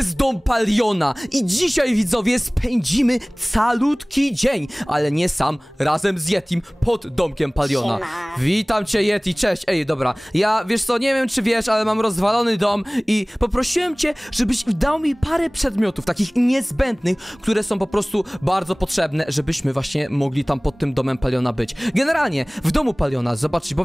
jest dom Paliona i dzisiaj widzowie spędzimy calutki dzień, ale nie sam, razem z Yetim pod domkiem Paliona. Siema. Witam cię Yeti, cześć, ej dobra, ja wiesz co, nie wiem czy wiesz, ale mam rozwalony dom i poprosiłem cię, żebyś dał mi parę przedmiotów, takich niezbędnych, które są po prostu bardzo potrzebne, żebyśmy właśnie mogli tam pod tym domem Paliona być. Generalnie, w domu Paliona, zobaczcie, bo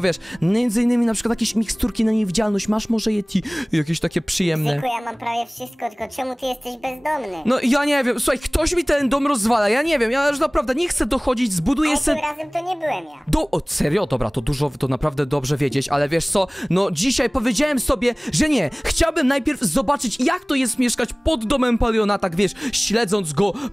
wiesz, między innymi na przykład jakieś miksturki na niewidzialność, masz może Yeti, jakieś takie przyjemne... Tylko ja mam prawie wszystko, tylko czemu ty jesteś bezdomny? No ja nie wiem, słuchaj, ktoś mi ten dom rozwala, ja nie wiem, ja już naprawdę nie chcę dochodzić, zbuduję A sobie... tym razem to nie byłem ja. Do, o, serio? Dobra, to dużo, to naprawdę dobrze wiedzieć, ale wiesz co, no dzisiaj powiedziałem sobie, że nie, chciałbym najpierw zobaczyć, jak to jest mieszkać pod domem Paliona, tak wiesz, śledząc go,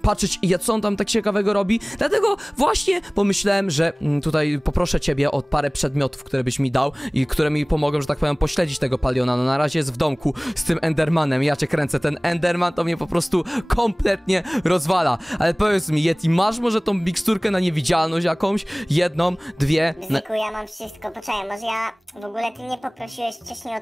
patrzeć, ja co on tam tak ciekawego robi, dlatego właśnie pomyślałem, że mm, tutaj poproszę ciebie o parę przedmiotów, które byś mi dał i które mi pomogą, że tak powiem, pośledzić tego Paliona, no na razie jest w domku z tym Endermanem, ja cię kręcę, ten Enderman to mnie po prostu kompletnie rozwala, ale powiedz mi, Yeti, masz może tą miksturkę na niewidzialność jakąś? Jedną, dwie... Bzyku, ja mam wszystko. Poczekaj, może ja... W ogóle ty nie poprosiłeś wcześniej o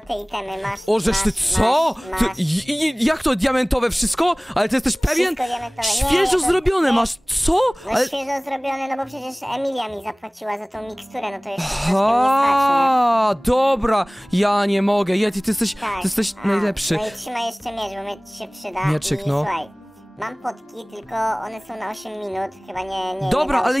te itemy, masz... O, żeż ty co? Masz, Ty, masz. i, i, jak to diamentowe wszystko? Ale ty jesteś pewien? Wszystko diamentowe. Nie, Świeżo to- zrobione nie. masz, co? No Ale... świeżo zrobione, no bo przecież Emilia mi zapłaciła za tą miksturę, no to jeszcze A, dobra, ja nie mogę. Yeti, ty jesteś, nie? Tak. ty jesteś A, najlepszy. No i trzymaj jeszcze miecz, bo miecz się przyda. Mieczyk, no. słuchaj, mam potki, tylko one są na 8 minut, chyba nie... nie Dobra, nie ale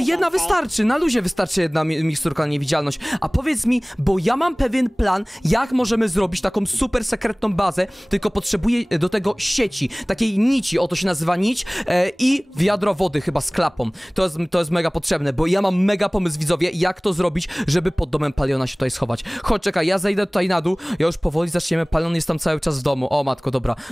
jedna więcej. wystarczy, na luzie wystarczy jedna mi miksturka niewidzialność. A powiedz mi, bo ja mam pewien plan, jak możemy zrobić taką super sekretną bazę, tylko potrzebuję e, do tego sieci, takiej nici, o to się nazywa nić, e, i wiadro wody chyba z klapą. To jest, to jest mega potrzebne, bo ja mam mega pomysł, widzowie, jak to zrobić, żeby pod domem Paliona się tutaj schować. Chodź, czekaj, ja zejdę tutaj na dół, ja już powoli zaczniemy, Palion jest tam cały czas w domu. O matko, dobra,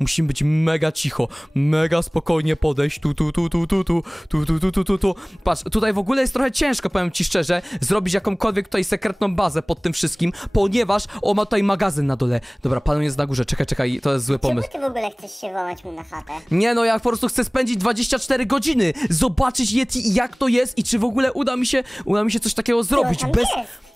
musimy być mega cicho, mega spokojnie podejść, tu, tu, tu, tu, tu, tu, tu, tu, tu, tu, tu, tu. Patrz, tutaj w ogóle jest trochę ciężko, powiem ci szczerze, zrobić jakąkolwiek tutaj sekretną bazę pod tym wszystkim, ponieważ on ma tutaj magazyn na dole. Dobra, Palion jest na górze, czekaj, czekaj, to jest zły Czemu pomysł. ty w ogóle chcesz się wołać mu na chatę? Nie no, ja po prostu chcę spędzić 24 godziny, zobaczyć Yeti jak to jest i czy w ogóle uda mi się, uda mi się coś takiego zrobić, bez... jest?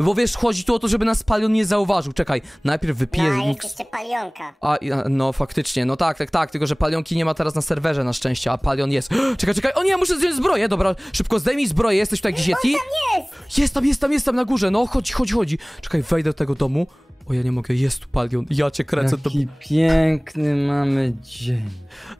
Bo wiesz, chodzi tu o to, żeby nas Palion nie zauważył. Czekaj, najpierw wypiję No, a jest jeszcze palionka. A, no faktycznie, no tak, tak, tak, tylko że Palionki nie ma teraz na serwerze na szczęście, a Palion jest. Czekaj, czekaj, o nie, ja muszę zdjąć zbroję, dobra, szybko zdejmij zbroję, jesteś tutaj gdzieś Yeti? Jest! Jest tam, jest tam, jest tam na górze, no chodź, chodź, chodź. Czekaj, wejdę do tego domu. O, ja nie mogę, jest tu Palion, ja cię kręcę, to... Jaki piękny mamy dzień.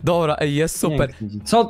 Dobra, ej, jest super. Piękny. Co?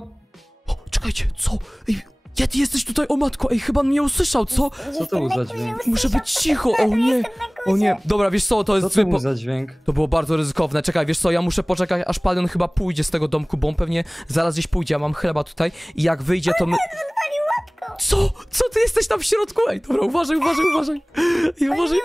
O, czekajcie, co? Ej, Yeti, jesteś tutaj, o matko, ej, chyba on mnie usłyszał, co? Co to był za dźwięk? Muszę być cicho, o nie, o nie. Dobra, wiesz co, to jest Co to był za dźwięk? To było bardzo ryzykowne. Czekaj, wiesz co, ja muszę poczekać, aż Palion chyba pójdzie z tego domku, bo on pewnie zaraz gdzieś pójdzie. Ja mam chleba tutaj i jak wyjdzie, to my... Co? Co ty jesteś tam w środku? Ej, dobra, uważaj, uważaj, uważaj. I uważaj.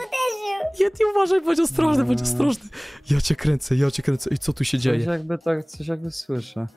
Yeti, uważaj, bądź ostrożny, bądź ostrożny. Ja cię kręcę, ja cię kręcę. I co tu się Coś dzieje? jakby tak, coś jakby słyszę.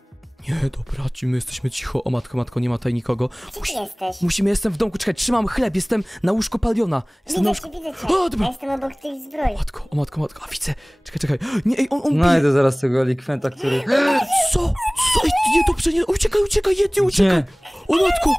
Nie, dobra, ci my jesteśmy cicho. O matko, matko, nie ma tutaj nikogo. Gdzie ty jesteś? Musimy, jestem w domku, czekaj, trzymam chleb, jestem na łóżku Paliona. Jestem na Widzę łóżku... cię, widzę cię. O, dobra. Ja jestem obok tych zbroi. Matko, o matko, matko, a widzę. Czekaj, czekaj. Nie, ej, on, on bije. Znajdę zaraz tego elikwenta, który... Co? Co? Ej, nie, dobrze, nie. Uciekaj, uciekaj, Yeti, uciekaj. O matko!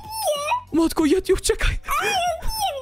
O matko, Yeti, uciekaj!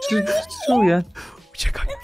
Czuję. Uciekaj. O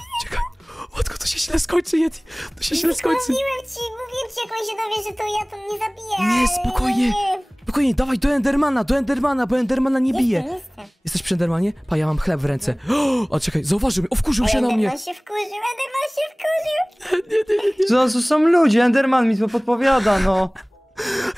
matko, to się źle skończy, Yeti. To się źle skończy. Mówiłem ci, mówiłem ci, jak on się dowie, że to ja, to mnie zabije. Nie, spokojnie. nie. Spokojnie, dawaj do Endermana, do Endermana, bo Endermana nie bije. Jestem, jestem. Jesteś przy Endermanie? Pa, ja mam chleb w ręce. O, a czekaj, zauważył mnie, o, wkurzył się na mnie. Enderman się wkurzył, Enderman się wkurzył. Nie, nie, nie, nie. Co, to są ludzie, Enderman mi to podpowiada, no.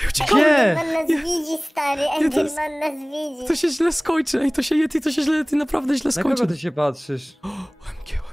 Uciekaj. Nie. Enderman nas widzi, stary, Nie, Enderman nas widzi. To się źle skończy, ej, to się Yeti, to się źle, Yeti, naprawdę źle Na kogo skończy. ty się patrzysz? OMG, OMG,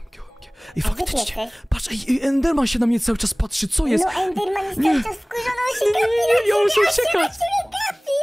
Ty faktycznie. Patrz, ej, ej, Enderman się na mnie cały czas patrzy, co jest? No Enderman jest Nie. cały czas wkurzony, on się Nie, gapi nie, nie, ja muszę uciekać.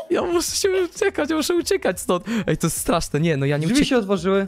Ja muszę się uciekać, ja muszę uciekać stąd. Ej, to jest straszne, nie, no ja nie Drzwi uciekam. się otworzyły.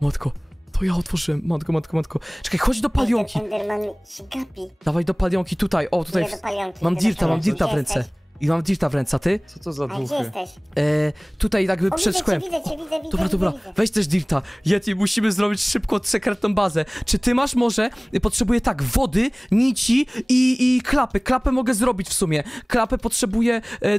Matko, to ja otworzyłem, matko, matko, matko. Czekaj, chodź do palionki. Enderman się gapi. Dawaj do palionki tutaj, o tutaj. Idę do palionki, Mam dirta, mam dirta w ręce. jesteś? I mam dirta w ręce, a ty? Co to za A gdzie duchy? jesteś? E, tutaj jakby O, przed widzę cię, szkłem. widzę cię, widzę, widzę, Dobra, widzę, dobra, widzę. weź też Dirta. Yeti, musimy zrobić szybko sekretną bazę. Czy ty masz może? Y, Potrzebuję tak, wody, nici i, i klapy. Klapę mogę zrobić w sumie. Klapę potrzebuję e,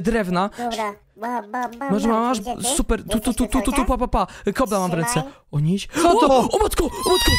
drewna. Dobra, ba, ba, ba, Masz, masz, super, tu, tu, tu, tu, tu, tu, pa, pa, pa. Kobla mam w ręce. Trzymaj. O, nić. Co to? O, o matko, o matko.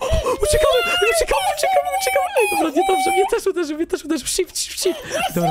O, o, o, uciekamy, uciekamy, uciekamy, uciekamy. Ej, dobra, nie dobrze, mnie też uderzy, mnie też uderzy. Shift, shift, shift. Dobra.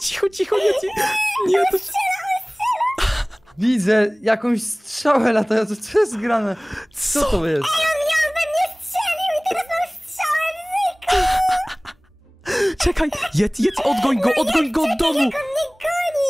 Cicho, cicho, Yeti. Nie, to... Widzę jakąś strzałę latającą, co jest grane? Co to jest? On we mnie strzelił i teraz mam strzałę w! Czekaj, Yeti, Yeti, odgoń go, odgoń go od domu.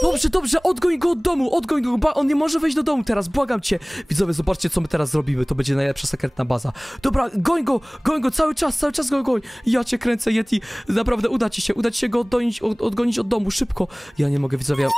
Dobrze, dobrze, odgoń go od domu, odgoń go, ba, on nie może wejść do domu teraz, błagam cię. Widzowie, zobaczcie, co my teraz zrobimy, to będzie najlepsza sekretna baza. Dobra, goń go, goń go, cały czas, cały czas go goń. Ja cię kręcę, Yeti, naprawdę uda ci się, uda ci się go odgonić, od, odgonić od domu, szybko. Ja nie mogę, widzowie,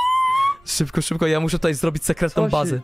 szybko, szybko, ja muszę tutaj zrobić sekretną Co bazę.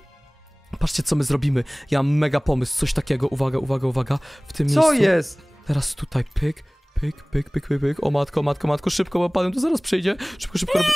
Patrzcie, co my zrobimy. Ja mam mega pomysł, coś takiego, uwaga, uwaga, uwaga, w tym Co miejscu. jest? Teraz tutaj pyk, pyk, pyk, pyk, pyk, pyk. O matko, matko, matko, szybko, bo panem tu zaraz przyjdzie. Szybko, szybko robię.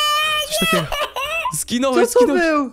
Coś takiego. Zginąłeś, Co to był?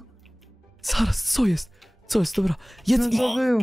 Zaraz, co jest? Co jest? Dobra, Co jedz, to był?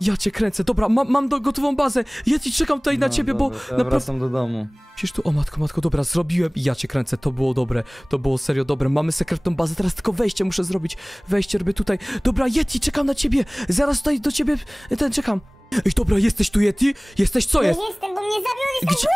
ja cię kręcę. Dobra, mam, mam do, gotową bazę. Jedz i czekam tutaj na No, ciebie, bo Ja naprawdę... wracam do domu. Przecież tu, o matko, matko, dobra, zrobiłem i ja cię kręcę. To było dobre, to było serio dobre. Mamy sekretną bazę, teraz tylko wejście muszę zrobić. Wejście robię tutaj. Dobra, Yeti, czekam na ciebie. Zaraz tutaj do ciebie, ten, czekam. Ej, dobra, jesteś tu, Yeti? Jesteś, co jest? Nie jestem, bo mnie zabił, jestem Gdzie,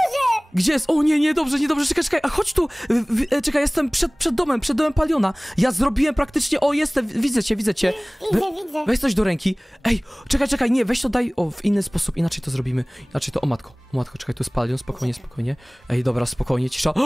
gdzie jest? O nie, nie, dobrze, nie dobrze, czekaj, czekaj, a chodź tu, W- w- e, czekaj, jestem przed, przed domem, przed domem Paliona. Ja zrobiłem praktycznie, o jestem, widzę cię, widzę cię. Widzę, widzę. Weź coś do ręki. Ej, czekaj, czekaj, nie, weź to daj, o, w inny sposób, inaczej to zrobimy. Inaczej to, o matko, o matko, czekaj, tu jest Palion, spokojnie, spokojnie. Ej, dobra, spokojnie, cisza.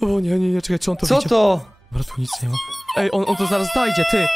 O nie, nie, nie, czekaj, czy on to Co widział? to? Dobra, tu nic nie ma. Ej, on, on to zaraz znajdzie, ty.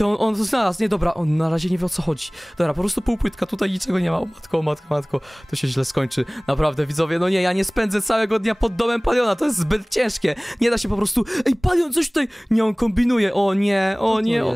Ty, on, on to znalazł, nie, dobra, on na razie nie wie o co chodzi. Dobra, po prostu półpłytka, tutaj niczego nie ma. O matko, o matko, matko, to się źle skończy. Naprawdę, widzowie, no nie, ja nie spędzę całego dnia pod domem Paliona, to jest zbyt ciężkie. Nie da się po prostu, ej, Palion, coś tutaj, nie, on kombinuje, o nie, o nie, to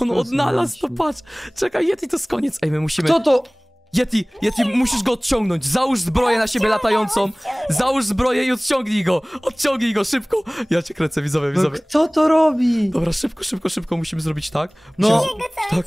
on, on odnalazł to, patrz. Czekaj, Yeti, to jest koniec. Ej, my musimy... Co to? Yeti, Yeti, musisz go odciągnąć. Załóż zbroję na siebie latającą. Załóż zbroję i odciągnij go. Odciągnij go, szybko. Ja cię kręcę, widzowie, No, widzowie. kto to robi? Dobra, szybko, szybko, szybko musimy zrobić tak. No. Musimy... Tak.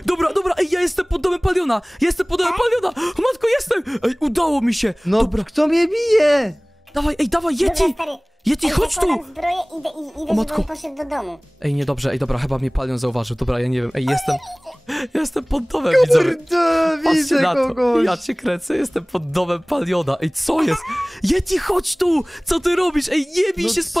Dobra, dobra, ej, ja jestem pod domem Paliona. Jestem pod domem Paliona. O, matko, jestem. Ej, udało mi się. No, Dobra, kto mnie bije? dawaj, ej, dawaj, Dobra, Yeti. stary. Yeti, chodź tu. idę, i- idę, O, matko. poszedł do domu. Ej, niedobrze, ej, dobra, chyba mnie Palion zauważył. Dobra, ja nie wiem, ej, jestem... Jestem pod domem, widzowie. Kurde, widzę na kogoś. Ja cię kręcę, jestem pod domem Paliona. Ej, co jest? Yeti, chodź tu! Co ty robisz? Ej, nie bij No się z co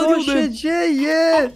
Palionem! się dzieje?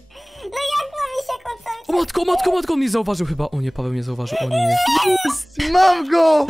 No jak mam on cały O matko, o matko, matko, on mnie zauważył chyba. O nie, Paweł mnie zauważył, o nie, nie. Jest, Mam go!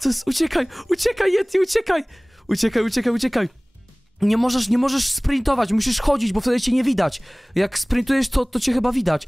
Co jest? Uciekaj, uciekaj, Yeti, uciekaj! Uciekaj, uciekaj, uciekaj! Nie możesz, nie możesz sprintować, musisz chodzić, bo wtedy cię nie widać. Jak sprintujesz, to, to cię chyba widać.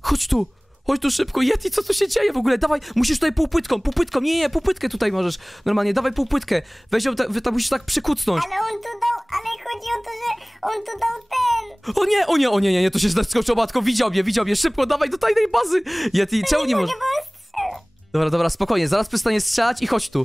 Chodź tu! Chodź tu szybko, Yeti, co tu się dzieje w ogóle? Dawaj, musisz tutaj półpłytką, półpłytką, nie, nie, półpłytkę tutaj możesz. Normalnie, dawaj półpłytkę. Weź ją, ta, tam musisz tak przykucnąć. Ale on tu dał, ale chodzi o to, że on tu dał ten. O nie, o nie, o nie, nie, nie, to się zaskoczył, matko, widział mnie, widział mnie, szybko, dawaj do tajnej bazy. Yeti, czemu nie możesz? Nie, strzela. Dobra, dobra, spokojnie, zaraz przestanie strzelać i chodź tu.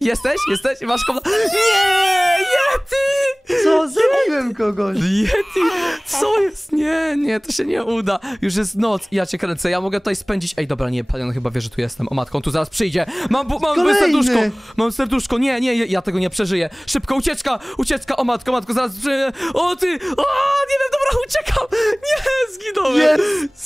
Jesteś? Jesteś? Masz komna... Nie! Yeti! Co? Zabiłem kogoś. Yeti! Co jest? Nie, nie, to się nie uda. Już jest noc i ja cię kręcę, ja mogę tutaj spędzić... Ej, dobra, nie, Palion chyba wie, że tu jestem. O matko, on tu zaraz przyjdzie. Mam, bu- mam Kolejny! serduszko! Mam serduszko, nie, nie, ja tego nie przeżyję. Szybko, ucieczka! Ucieczka, o matko, matko, zaraz przyjdzie. O ty! O, nie wiem, dobra, uciekam! Nie, zginąłem! Jest!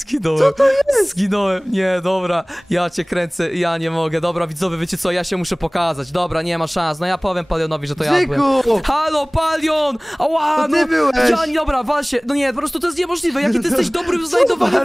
Zginąłem. Co to jest? Zginąłem. Nie, dobra. Ja cię kręcę, ja nie mogę. Dobra, widzowie, wiecie co, ja się muszę pokazać. Dobra, nie ma szans. No ja powiem Palionowi, że to ja byłem. Zyku! Halo, Palion! Ała, To ty no, byłeś! Ja, nie, dobra, wal się. No nie, po prostu to jest niemożliwe. Jaki ty jesteś dobry w znajdowaniu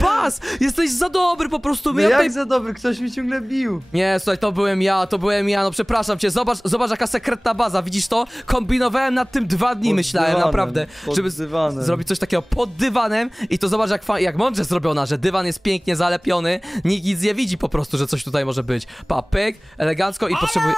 baz! Jesteś za dobry po prostu. No Ja tutaj... jak za dobry, ktoś mi ciągle bił. Nie, słuchaj, to byłem ja, to byłem ja, no przepraszam cię. Zobacz, zobacz jaka sekretna baza, widzisz to? Kombinowałem nad tym dwa dni, Pod myślałem, dywanem, naprawdę, pod żeby dywanem. zrobić coś takiego pod dywanem i to zobacz jak, fa- jak mądrze zrobiona, że dywan jest pięknie zalepiony, nikt nic nie widzi po prostu, że coś tutaj może być. Pa, pyk, elegancko i potrzebuję...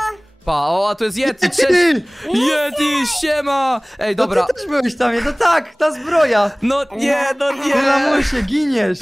O, a to jest Yeti, cześć! Ty! Yeti, siema! Ej, dobra. No ty też byłeś tam, no tak, ta zbroja! No nie, no Ty nie! lamusie, giniesz!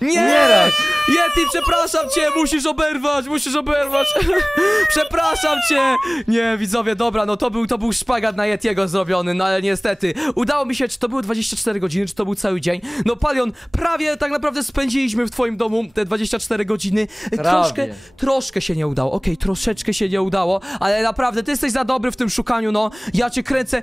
Nie! Umierasz. Yeti, przepraszam cię, musisz oberwać, musisz oberwać. przepraszam cię. Nie, widzowie, dobra, no to był, to był szpagat na Yetiego zrobiony, no ale niestety. Udało mi się, czy to były 24 godziny, czy to był cały dzień. No Palion, prawie tak naprawdę spędziliśmy w twoim domu te 24 godziny. Troszkę, troszkę się nie udało, okej, troszeczkę się nie udało, ale naprawdę, ty jesteś za dobry w tym szukaniu, no. Ja cię kręcę.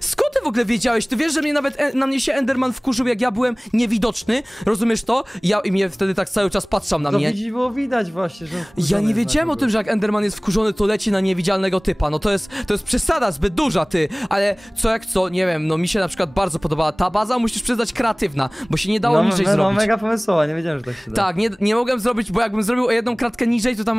Skąd ty w ogóle wiedziałeś? Ty wiesz, że mnie nawet, e, na mnie się Enderman wkurzył, jak ja byłem niewidoczny, rozumiesz to? Ja, I mnie wtedy tak cały czas patrzał na No mnie. widzi, było widać właśnie, że Ja nie wiedziałem o tym, że jak Enderman jest wkurzony, to leci na niewidzialnego typa. No to jest, to jest przesada zbyt duża, ty. Ale co jak co, nie wiem, no mi się na przykład bardzo podobała ta baza, musisz przyznać kreatywna, bo się nie dało no, niżej no, zrobić. mega pomysłowa, nie wiedziałem, że tak się da. Tak, nie, nie mogłem zrobić, bo jakbym zrobił o jedną kratkę niżej, to tam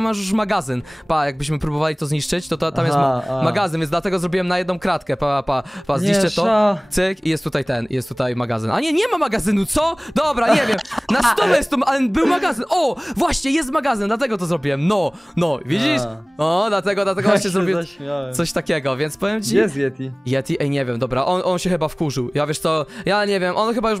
masz już magazyn. Pa, jakbyśmy próbowali to zniszczyć, to, to tam jest ma a. magazyn, więc dlatego zrobiłem na jedną kratkę. Pa, pa, pa, zniszczę to. Cyk i jest tutaj ten, jest tutaj magazyn. A nie, nie ma magazynu, co? Dobra, nie wiem. Na stole jest to, ale był magazyn. O, właśnie, jest magazyn, dlatego to zrobiłem. No, no, widzisz? O, dlatego, dlatego właśnie zrobiłem coś takiego, więc powiem ci... Jest Yeti? Yeti, ej, nie wiem, dobra, on, on się chyba wkurzył. Ja wiesz co, ja nie wiem, on chyba już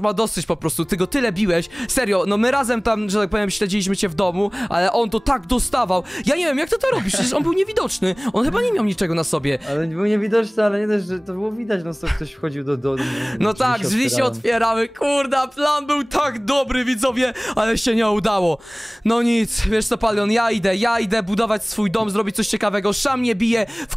ma dosyć po prostu. Ty go tyle biłeś. Serio, no my razem tam, że tak powiem, śledziliśmy cię w domu, ale on to tak dostawał. Ja nie wiem, jak ty to robisz? Przecież on był niewidoczny. On chyba nie miał niczego na sobie. Ale był niewidoczny, ale nie też, że to było widać, no co ktoś wchodził do domu. No tak, drzwi się otwierały, kurda, plan był tak dobry, widzowie, ale się nie udało. No nic, wiesz co, Palion, ja idę, ja idę budować swój dom, zrobić coś ciekawego, szam nie bije. W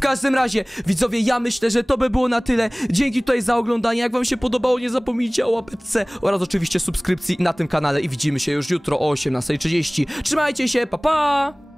każdym razie, widzowie, ja myślę, że to by było na tyle. Dzięki tutaj za oglądanie, jak wam się podobało, nie zapomnijcie o łapce oraz oczywiście subskrypcji na tym kanale i widzimy się już jutro o 18.30. Trzymajcie się, pa pa!